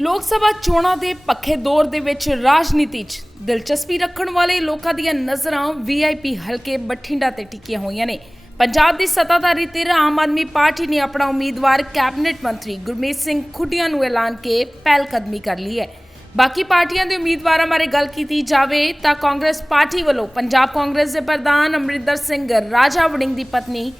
ਲੋਕ ਸਭਾ ਚੋਣਾਂ ਦੇ ਪੱਖੇ ਦੌਰ ਦੇ ਵਿੱਚ ਰਾਜਨੀਤੀ 'ਚ ਦਿਲਚਸਪੀ ਰੱਖਣ ਵਾਲੇ ਲੋਕਾਂ ਦੀਆਂ ਨਜ਼ਰਾਂ ਵੀਆਈਪੀ ਹਲਕੇ ਬਠਿੰਡਾ ਤੇ ਟਿਕੀਆਂ ਹੋਈਆਂ ਨੇ। ਪੰਜਾਬ ਦੀ ਸੱਤਾਧਾਰੀ ਧਿਰ ਆਮ ਆਦਮੀ ਪਾਰਟੀ ਨੇ ਆਪਣਾ ਉਮੀਦਵਾਰ ਕੈਬਨਿਟ ਮੰਤਰੀ ਗੁਰਮੀਤ ਸਿੰਘ ਖੁੱਡੀਆਂ ਨੂੰ ਐਲਾਨ ਕੇ ਪਹਿਲ ਕਦਮੀ ਕਰ ਲਈ ਹੈ। ਬਾਕੀ ਪਾਰਟੀਆਂ ਦੇ ਉਮੀਦਵਾਰਾਂ ਬਾਰੇ ਗੱਲ ਕੀਤੀ ਜਾਵੇ ਤਾਂ ਕਾਂਗਰਸ ਪਾਰਟੀ ਵੱਲੋਂ ਪੰਜਾਬ ਕਾਂਗਰਸ ਦੇ ਪ੍ਰਧਾਨ ਅਮਰਿੰਦਰ ਸਿੰਘ ਰਾਜਾ ਵੜਿੰਗ ਦੀ ਪਤਨੀ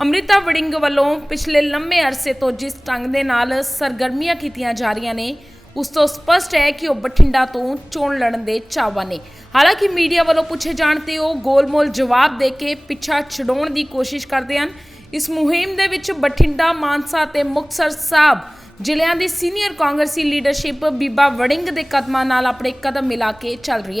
ਅੰਮ੍ਰਿਤਾ ਵੜਿੰਗ ਵੱਲੋਂ ਪਿਛਲੇ ਲੰਮੇ ਅਰਸੇ ਤੋਂ ਜਿਸ ਢੰਗ ਦੇ ਨਾਲ ਸਰਗਰਮੀਆਂ ਕੀਤੀਆਂ ਜਾ ਰਹੀਆਂ ਨੇ ਉਸ ਤੋਂ ਸਪਸ਼ਟ ਹੈ ਕਿ ਉਹ ਬਠਿੰਡਾ ਤੋਂ ਚੋਣ ਲੜਨ ਦੇ ਚਾਹਵਾਨ ਨੇ। ਹਾਲਾਂਕਿ ਮੀਡੀਆ ਵੱਲੋਂ ਪੁੱਛੇ ਜਾਣ ਤੇ ਉਹ ਗੋਲਮੋਲ ਜਵਾਬ ਦੇ ਕੇ ਪਿੱਛਾ ਛਡਾਉਣ ਦੀ ਕੋਸ਼ਿਸ਼ ਕਰਦੇ ਹਨ। ਇਸ ਮੁਹਿੰਮ ਦੇ ਵਿੱਚ ਬਠਿੰਡਾ, ਮਾਨਸਾ ਤੇ ਮੁਕਤਸਰ ਸਾਹਿਬ ਜ਼ਿਲ੍ਹਿਆਂ ਦੀ ਸੀਨੀਅਰ ਕਾਂਗਰਸੀ ਲੀਡਰਸ਼ਿਪ ਬੀਬਾ ਵੜਿੰਗ ਦੇ ਕਦਮਾਂ ਨਾਲ ਆਪਣੇ ਕਦਮ ਮਿਲਾ ਕੇ ਚੱਲ ਰਹੀ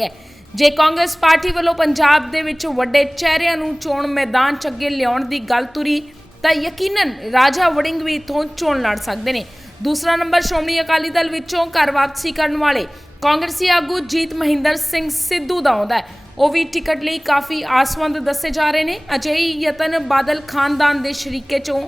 ਹੈ। ਜੇ ਕਾਂਗਰਸ ਪਾਰਟੀ ਵੱਲੋਂ ਪੰਜਾਬ ਦੇ ਵਿੱਚ ਵੱਡੇ ਚਿਹਰਿਆਂ ਨੂੰ ਚੋਣ ਮੈਦਾਨ 'ਚ ਅੱਗੇ ਲਿਆਉਣ ਦੀ ਗੱਲ ਤੁਰੀ, ਤਾਂ ਯਕੀਨਨ ਰਾਜਾ ਵੜਿੰਗ ਵੀ ਇਥੋਂ ਚੋਣ ਲੜ ਸਕਦੇ ਨੇ। ਦੂਸਰਾ ਨੰਬਰ ਸ਼੍ਰੋਮਣੀ ਅਕਾਲੀ ਦਲ ਵਿੱਚੋਂ ਘਰ ਵਾਪਸੀ ਕਰਨ ਵਾਲੇ ਕਾਂਗਰਸੀ ਆਗੂ ਜੀਤ ਮਹਿੰਦਰ ਸਿੰਘ ਸਿੱਧੂ ਦਾ ਆਉਂਦਾ ਹੈ। ਉਹ ਵੀ ਟਿਕਟ ਲਈ ਕਾਫੀ ਆਸਵੰਦ ਦੱਸੇ ਜਾ ਰਹੇ ਨੇ। ਅਜਿਹੀ ਯਤਨ ਬਾਦਲ ਖਾਨਦਾਨ ਦੇ ਸ਼ਰੀਕੇ ਚੋਂ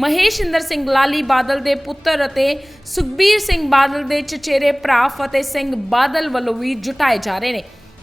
ਮਹੇਸ਼ ਇੰਦਰ ਸਿੰਘ ਲਾਲੀ ਬਾਦਲ ਦੇ ਪੁੱਤਰ ਅਤੇ ਸੁਖਬੀਰ ਸਿੰਘ ਬਾਦਲ ਦੇ ਚਚੇਰੇ ਭਰਾ ਫਤਿਹ ਸਿੰਘ ਬਾਦਲ ਵੱਲੋਂ ਵੀ ਜੁਟਾਏ ਜਾ ਰਹੇ ਨੇ।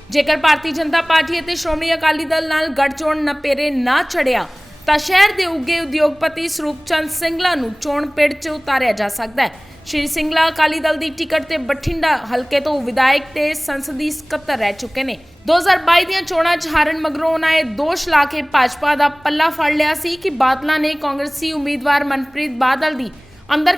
ਜੇਕਰ ਭਾਰਤੀ ਜਨਤਾ ਪਾਰਟੀ ਅਤੇ ਸ਼੍ਰੋਮਣੀ ਅਕਾਲੀ ਦਲ ਨਾਲ ਗੱਠਜੋੜ ਨਪੇਰੇ ਨਾ ਚੜਿਆ ਤਾਂ ਸ਼ਹਿਰ ਦੇ ਉੱਗੇ ਉਦਯੋਗਪਤੀ ਸਰੂਪਚੰਦ ਸਿੰਘਲਾ ਨੂੰ ਚੋਣ ਪਿੜ 'ਚ ਉਤਾਰਿਆ ਜਾ ਸਕਦਾ ਹੈ। ਸ਼੍ਰੀ ਸਿੰਘਲਾ ਅਕਾਲੀ ਦਲ ਦੀ ਟਿਕਟ ਤੇ ਬਠਿੰਡਾ ਹਲਕੇ ਤੋਂ ਵਿਧਾਇਕ ਤੇ ਸੰਸਦੀ ਸਕੱਤਰ ਰਹਿ ਚੁੱਕੇ ਨੇ। 2022 ਦੀਆਂ ਚੋਣਾਂ 'ਚ ਹਾਰਨ ਮਗਰੋਂ ਉਹਨਾਂ ਇਹ ਦੋਸ਼ ਲਾ ਕੇ ਭਾਜਪਾ ਦਾ ਪੱਲਾ ਫੜ ਲਿਆ ਸੀ ਕਿ ਬਾਦਲਾਂ ਨੇ ਕਾਂਗਰਸੀ ਉਮੀਦਵਾਰ ਮਨਪ੍ਰੀਤ ਬਾਦਲ ਦੀ ਅੰਦਰ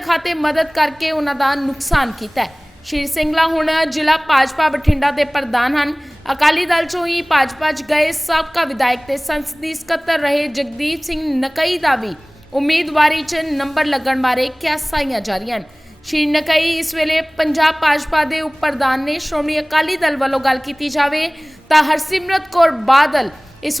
ਖਾਤੇ ਮਦਦ ਕਰਕੇ ਉਹਨਾਂ ਦਾ ਨੁਕਸਾਨ ਕੀਤਾ ਹੈ। ਸ਼੍ਰੀ ਸਿੰਘਲਾ ਹੁਣ ਜ਼ਿਲ੍ਹਾ ਭਾਜਪਾ ਬਠਿੰਡਾ ਦੇ ਪ੍ਰਧਾਨ ਹਨ। ਅਕਾਲੀ ਦਲ ਚੋਂ ਹੀ ਭਾਜਪਾ 'ਚ ਗਏ ਸਾਬਕਾ ਵਿਧਾਇਕ ਤੇ ਸੰਸਦੀ ਸਕੱਤਰ ਰਹੇ ਜਗਦੀਪ ਸਿੰਘ ਨਕਈ ਦਾ ਵੀ ਉਮੀਦਵਾਰੀ 'ਚ ਨੰਬਰ ਲੱਗਣ ਬਾਰੇ ਕਿਆਸਾਈਆਂ ਜਾ ਰਹੀਆਂ ਹਨ। ਸ਼੍ਰੀ ਨਕਈ ਇਸ ਵੇਲੇ ਪੰਜਾਬ ਭਾਜਪਾ ਦੇ ਉਪ ਪ੍ਰਧਾਨ ਨੇ ਸ਼੍ਰੋਮਣੀ ਅਕਾਲੀ ਦਲ ਵੱਲੋਂ ਗੱਲ ਕੀਤੀ ਜਾਵੇ ਤਾਂ ਹਰਸਿਮਰਤ ਕੌਰ ਬਾਦਲ ਇਸ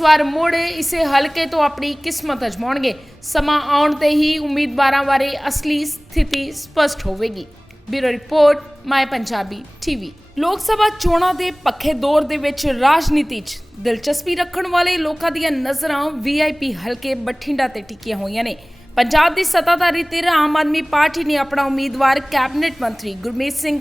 ਵਾਰ ਮੁੜ ਇਸੇ ਹਲਕੇ ਤੋਂ ਆਪਣੀ ਕਿਸਮਤ ਅਜਮਾਉਣਗੇ। ਸਮਾਂ ਆਉਣ ਤੇ ਹੀ ਉਮੀਦਵਾਰਾਂ ਬਾਰੇ ਅਸਲੀ ਸਥਿਤੀ ਸਪਸ਼ਟ ਹੋਵੇਗੀ। Bureau report my Punjabi TV Lok Sabha ਚੋਣਾਂ ਦੇ ਪੱਖੇ ਦੌਰ ਦੇ ਵਿੱਚ ਰਾਜਨੀਤੀ 'ਚ ਦਿਲਚਸਪੀ ਰੱਖਣ ਵਾਲੇ ਲੋਕਾਂ ਦੀਆਂ ਨਜ਼ਰਾਂ ਵੀਆਈਪੀ ਹਲਕੇ ਬਠਿੰਡਾ ਤੇ ਟਿਕੀਆਂ ਹੋਈਆਂ ਨੇ। ਪੰਜਾਬ ਦੀ ਸੱਤਾਧਾਰੀ ਧਿਰ ਆਮ ਆਦਮੀ ਪਾਰਟੀ ਨੇ ਆਪਣਾ ਉਮੀਦਵਾਰ ਕੈਬਨਿਟ ਮੰਤਰੀ ਗੁਰਮੀਤ ਸਿੰਘ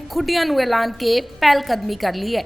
ਖੁੱਡੀਆਂ ਨੂੰ ਐਲਾਨ ਕੇ ਪਹਿਲ ਕਦਮੀ ਕਰ ਲਈ ਹੈ।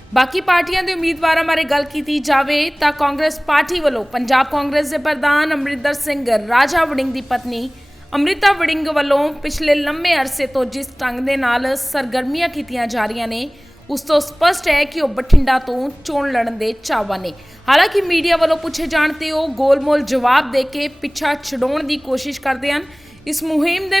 ਬਾਕੀ ਪਾਰਟੀਆਂ ਦੇ ਉਮੀਦਵਾਰਾਂ ਬਾਰੇ ਗੱਲ ਕੀਤੀ ਜਾਵੇ ਤਾਂ ਕਾਂਗਰਸ ਪਾਰਟੀ ਵੱਲੋਂ ਪੰਜਾਬ ਕਾਂਗਰਸ ਦੇ ਪ੍ਰਧਾਨ ਅਮਰਿੰਦਰ ਸਿੰਘ ਰਾਜਾ ਵੜਿੰਗ ਦੀ ਪਤਨੀ ਅੰਮ੍ਰਿਤਾ ਵੜਿੰਗ ਵੱਲੋਂ ਪਿਛਲੇ ਲੰਮੇ ਅਰਸੇ ਤੋਂ ਜਿਸ ਢੰਗ ਦੇ ਨਾਲ ਸਰਗਰਮੀਆਂ ਕੀਤੀਆਂ ਜਾ ਰਹੀਆਂ ਨੇ, ਉਸ ਤੋਂ ਸਪਸ਼ਟ ਹੈ ਕਿ ਉਹ ਬਠਿੰਡਾ ਤੋਂ ਚੋਣ ਲੜਨ ਦੇ ਚਾਹਵਾਨ ਨੇ। ਹਾਲਾਂਕਿ ਮੀਡੀਆ ਵੱਲੋਂ ਪੁੱਛੇ ਜਾਣ ਤੇ ਉਹ ਗੋਲਮੋਲ ਜਵਾਬ ਦੇ ਕੇ ਪਿੱਛਾ ਛਡਾਉਣ ਦੀ ਕੋਸ਼ਿਸ਼ ਕਰਦੇ ਹਨ। ਇਸ ਮੁਹਿੰਮ ਦੇ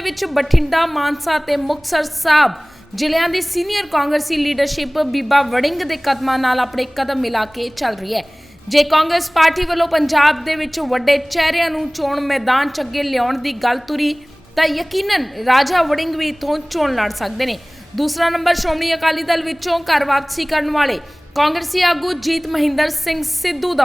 ਵਿੱਚ ਬਠਿੰਡਾ, ਮਾਨਸਾ ਤੇ ਮੁਕਤਸਰ ਸਾਹਿਬ ਜ਼ਿਲ੍ਹਿਆਂ ਦੀ ਸੀਨੀਅਰ ਕਾਂਗਰਸੀ ਲੀਡਰਸ਼ਿਪ ਬੀਬਾ ਵੜਿੰਗ ਦੇ ਕਦਮਾਂ ਨਾਲ ਆਪਣੇ ਕਦਮ ਮਿਲਾ ਕੇ ਚੱਲ ਰਹੀ ਹੈ। ਜੇ ਕਾਂਗਰਸ ਪਾਰਟੀ ਵੱਲੋਂ ਪੰਜਾਬ ਦੇ ਵਿੱਚ ਵੱਡੇ ਚਿਹਰਿਆਂ ਨੂੰ ਚੋਣ ਮੈਦਾਨ 'ਚ ਅੱਗੇ ਲਿਆਉਣ ਦੀ ਗੱਲ ਤੁਰੀ, ਤਾਂ ਯਕੀਨਨ ਰਾਜਾ ਵੜਿੰਗ ਵੀ ਇਥੋਂ ਚੋਣ ਲੜ ਸਕਦੇ ਨੇ। ਦੂਸਰਾ ਨੰਬਰ ਸ਼੍ਰੋਮਣੀ ਅਕਾਲੀ ਦਲ ਵਿੱਚੋਂ ਘਰ ਵਾਪਸੀ ਕਰਨ ਵਾਲੇ ਕਾਂਗਰਸੀ ਆਗੂ ਜੀਤ ਮਹਿੰਦਰ ਸਿੰਘ ਸਿੱਧੂ ਦਾ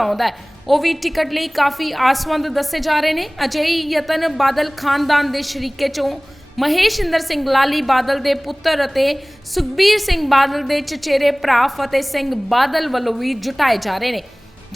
ਆਉਂਦਾ ਹੈ। ਉਹ ਵੀ ਟਿਕਟ ਲਈ ਕਾਫੀ ਆਸਵੰਦ ਦੱਸੇ ਜਾ ਰਹੇ ਨੇ। ਅਜਿਹੀ ਯਤਨ ਬਾਦਲ ਖਾਨਦਾਨ ਦੇ ਸ਼ਰੀਕੇ ਚੋਂ ਮਹੇਸ਼ਿੰਦਰ ਸਿੰਘ ਲਾਲੀ ਬਾਦਲ ਦੇ ਪੁੱਤਰ ਅਤੇ ਸੁਖਬੀਰ ਸਿੰਘ ਬਾਦਲ ਦੇ ਚਚੇਰੇ ਭਰਾ ਫਤਿਹ ਸਿੰਘ ਬਾਦਲ ਵੱਲੋਂ ਵੀ ਜੁਟਾਏ ਜਾ ਰਹੇ ਨੇ।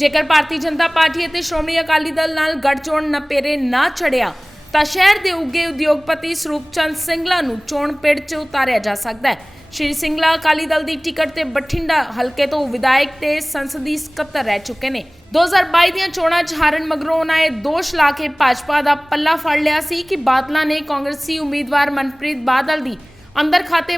ਜੇਕਰ ਭਾਰਤੀ ਜਨਤਾ ਪਾਰਟੀ ਅਤੇ ਸ਼੍ਰੋਮਣੀ ਅਕਾਲੀ ਦਲ ਨਾਲ ਗੱਠਜੋੜ ਨਪੇਰੇ ਨਾ ਚੜਿਆ, ਤਾਂ ਸ਼ਹਿਰ ਦੇ ਉੱਗੇ ਉਦਯੋਗਪਤੀ ਸਰੂਪਚੰਦ ਸਿੰਘਲਾ ਨੂੰ ਚੋਣ ਪਿੜ 'ਚ ਉਤਾਰਿਆ ਜਾ ਸਕਦਾ ਹੈ। ਸ਼੍ਰੀ ਸਿੰਘਲਾ ਅਕਾਲੀ ਦਲ ਦੀ ਟਿਕਟ ਤੇ ਬਠਿੰਡਾ ਹਲਕੇ ਤੋਂ ਵਿਧਾਇਕ ਤੇ ਸੰਸਦੀ ਸਕੱਤਰ ਰਹਿ ਚੁੱਕੇ ਨੇ। 2022 ਦੀਆਂ ਚੋਣਾਂ 'ਚ ਹਾਰਨ ਮਗਰੋਂ ਉਹਨਾਂ ਇਹ ਦੋਸ਼ ਲਾ ਕੇ ਭਾਜਪਾ ਦਾ ਪੱਲਾ ਫੜ ਲਿਆ ਸੀ ਕਿ ਬਾਦਲਾਂ ਨੇ ਕਾਂਗਰਸੀ ਉਮੀਦਵਾਰ ਮਨਪ੍ਰੀਤ ਬਾਦਲ ਦੀ ਅੰਦਰ ਖਾਤੇ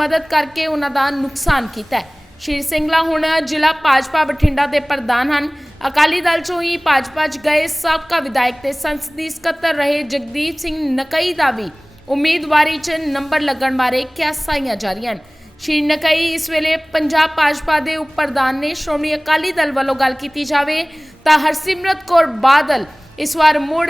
ਮਦਦ ਕਰਕੇ ਉਹਨਾਂ ਦਾ ਨੁਕਸਾਨ ਕੀਤਾ ਹੈ। ਸ਼੍ਰੀ ਸਿੰਘਲਾ ਹੁਣ ਜ਼ਿਲ੍ਹਾ ਭਾਜਪਾ ਬਠਿੰਡਾ ਦੇ ਪ੍ਰਧਾਨ ਹਨ। ਅਕਾਲੀ ਦਲ ਚੋਂ ਹੀ ਭਾਜਪਾ 'ਚ ਗਏ ਸਾਬਕਾ ਵਿਧਾਇਕ ਤੇ ਸੰਸਦੀ ਸਕੱਤਰ ਰਹੇ ਜਗਦੀਪ ਸਿੰਘ ਨਕਈ ਦਾ ਵੀ ਉਮੀਦਵਾਰੀ 'ਚ ਨੰਬਰ ਲੱਗਣ ਬਾਰੇ ਕਿਆਸਾਈਆਂ ਜਾ ਰਹੀਆਂ ਹਨ। ਸ਼੍ਰੀ ਨਕਈ ਇਸ ਵੇਲੇ ਪੰਜਾਬ ਭਾਜਪਾ ਦੇ ਉਪ ਪ੍ਰਧਾਨ ਨੇ ਸ਼੍ਰੋਮਣੀ ਅਕਾਲੀ ਦਲ ਵੱਲੋਂ ਗੱਲ ਕੀਤੀ ਜਾਵੇ ਤਾਂ ਹਰਸਿਮਰਤ ਕੌਰ ਬਾਦਲ ਇਸ ਵਾਰ ਮੁੜ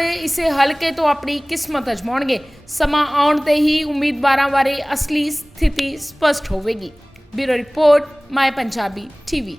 ਇਸੇ ਹਲਕੇ ਤੋਂ ਆਪਣੀ ਕਿਸਮਤ ਅਜਮਾਉਣਗੇ। ਸਮਾਂ ਆਉਣ ਤੇ ਹੀ ਉਮੀਦਵਾਰਾਂ ਬਾਰੇ ਅਸਲੀ ਸਥਿਤੀ ਸਪਸ਼ਟ ਹੋਵੇਗੀ। Bureau report my Punjabi, TV.